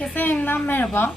Herkese yeniden merhaba.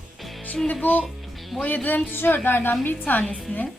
Şimdi bu boyadığım tişörtlerden bir tanesinin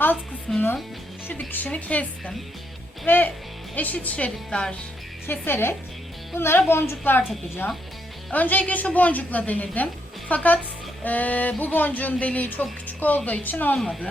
alt kısmının şu dikişini kestim. Ve eşit şeritler keserek bunlara boncuklar takacağım. Öncelikle şu boncukla denedim. Fakat e, bu boncuğun deliği çok küçük olduğu için olmadı.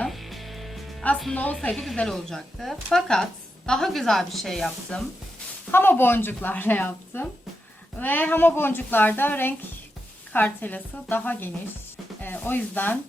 Aslında olsaydı güzel olacaktı. Fakat daha güzel bir şey yaptım. Hama boncuklarla yaptım. Ve hama boncuklarda renk kartelası daha geniş. Ee, o yüzden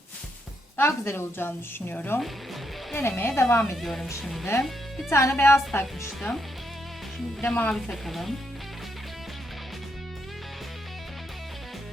daha güzel olacağını düşünüyorum. Denemeye devam ediyorum şimdi. Bir tane beyaz takmıştım. Şimdi bir de mavi takalım.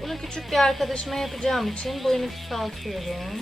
Bunu küçük bir arkadaşıma yapacağım için boyunu kısaltıyorum.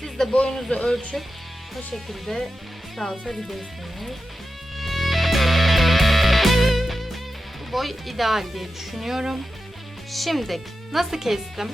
Siz de boyunuzu ölçüp bu şekilde kısaltabilirsiniz. Bu boy ideal diye düşünüyorum. Şimdi nasıl kestim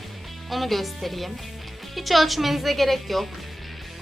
onu göstereyim. Hiç ölçmenize gerek yok.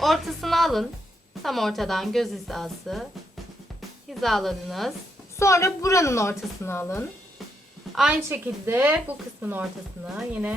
Ortasını alın. Tam ortadan göz hizası. Hizaladınız. Sonra buranın ortasını alın. Aynı şekilde bu kısmın ortasını yine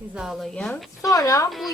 hizalayın. Sonra bu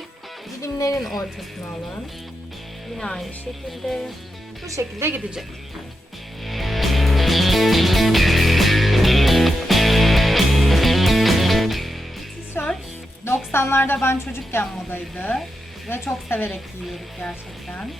dilimlerin ortasını alın. Yine aynı şekilde. Bu şekilde gidecek. 90'larda ben çocukken modaydı ve çok severek giyiyorduk gerçekten.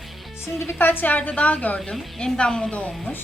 Şimdi birkaç yerde daha gördüm. Yeniden moda olmuş.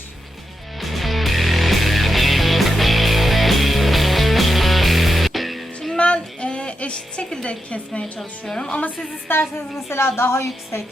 Şimdi ben e, eşit şekilde kesmeye çalışıyorum ama siz isterseniz mesela daha yüksek,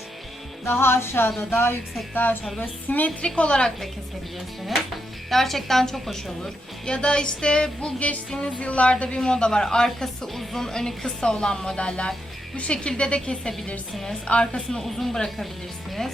daha aşağıda, daha yüksek, daha aşağıda böyle simetrik olarak da kesebilirsiniz. Gerçekten çok hoş olur. Ya da işte bu geçtiğimiz yıllarda bir moda var. Arkası uzun, önü kısa olan modeller. Bu şekilde de kesebilirsiniz. Arkasını uzun bırakabilirsiniz.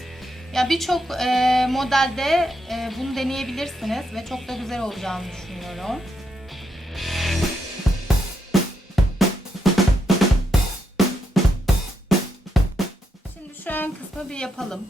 Ya birçok e, modelde e, bunu deneyebilirsiniz ve çok da güzel olacağını düşünüyorum. Şimdi şu ön kısmı bir yapalım.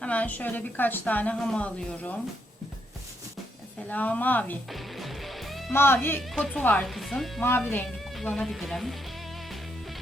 Hemen şöyle birkaç tane hama alıyorum. Mesela mavi. Mavi kotu var kızın. Mavi rengi kullanabilirim.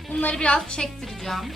Bunları biraz çektireceğim.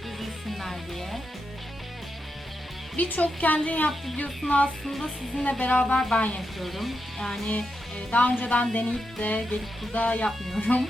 Üzülsünler diye. Birçok kendin yap videosunu aslında sizinle beraber ben yapıyorum. Yani e, daha önceden deneyip de gelip burada yapmıyorum.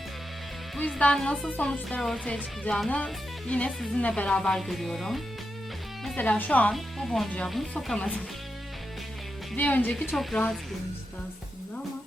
Bu yüzden nasıl sonuçlar ortaya çıkacağını yine sizinle beraber görüyorum. Mesela şu an bu boncuğa bunu sokamadım. Bir önceki çok rahat girmişti aslında ama.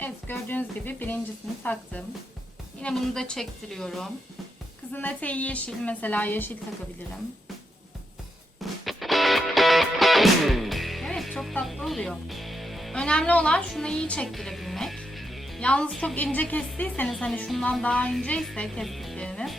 Evet gördüğünüz gibi birincisini taktım. Yine bunu da çektiriyorum. Kızın eteği yeşil mesela yeşil takabilirim. Evet çok tatlı oluyor. Önemli olan şunu iyi çektirebilmek. Yalnız çok ince kestiyseniz hani şundan daha ince ise kestikleriniz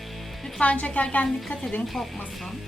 lütfen çekerken dikkat edin kopmasın.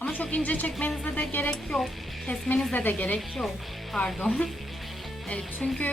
Ama çok ince çekmenize de gerek yok. Kesmenize de gerek yok. Pardon. evet, çünkü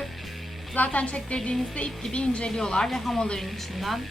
zaten çektirdiğinizde ip gibi inceliyorlar ve hamaların içinden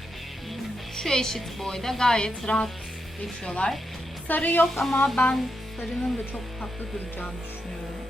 şu eşit boyda gayet rahat geçiyorlar. Sarı yok ama ben sarının da çok tatlı duracağını düşünüyorum.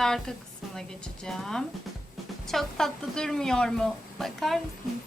Şimdi arka kısmına geçeceğim. Çok tatlı durmuyor mu? Bakar mısınız?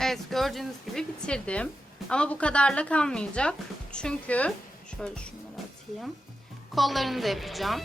Evet gördüğünüz gibi bitirdim. Ama bu kadarla kalmayacak. Çünkü şöyle şunları atayım. Kollarını da yapacağım.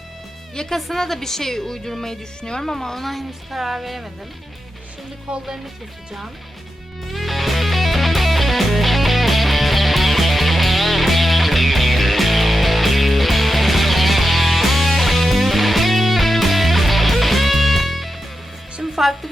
Yakasına da bir şey uydurmayı düşünüyorum ama ona henüz karar veremedim. Şimdi kollarını keseceğim.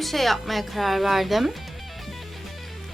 Bir şey yapmaya karar verdim.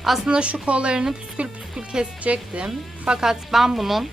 Aslında şu kollarını püskül püskül kesecektim. Fakat ben bunun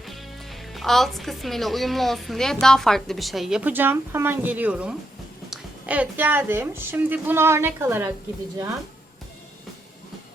alt kısmıyla uyumlu olsun diye daha farklı bir şey yapacağım. Hemen geliyorum. Evet geldim. Şimdi bunu örnek alarak gideceğim.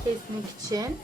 Kesmek için.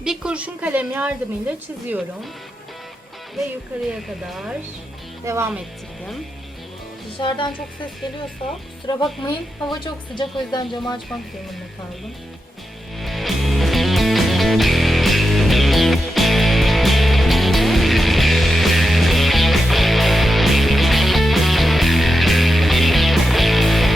Bir kurşun kalem yardımıyla çiziyorum. Ve yukarıya kadar devam ettirdim. Dışarıdan çok ses geliyorsa kusura bakmayın. Hava çok sıcak o yüzden camı açmak durumunda kaldım.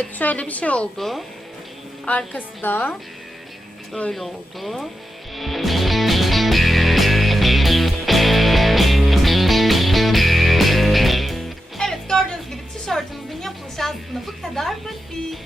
Evet şöyle bir şey oldu. Arkası da böyle oldu. Evet gördüğünüz gibi tişörtümüzün yapılışı aslında bu kadar basit.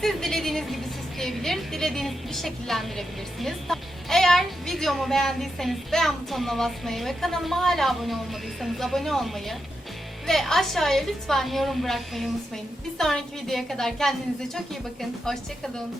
Siz dilediğiniz gibi süsleyebilir, dilediğiniz gibi şekillendirebilirsiniz. Eğer videomu beğendiyseniz beğen butonuna basmayı ve kanalıma hala abone olmadıysanız abone olmayı ve aşağıya lütfen yorum bırakmayı unutmayın. Bir sonraki videoya kadar kendinize çok iyi bakın. Hoşçakalın.